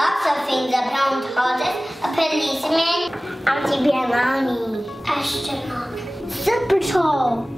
Lots of things. A paleontologist, a policeman, Auntie Bianani, astronaut, super tall,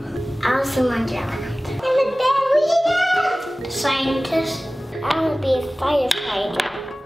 Elsa Mandela. I'm a ballerina! Scientist. I want to be a firefighter.